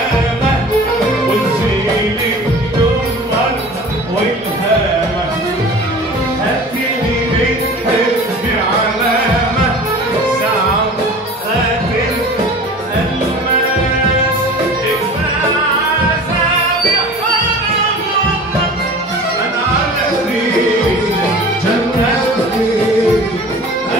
يا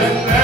and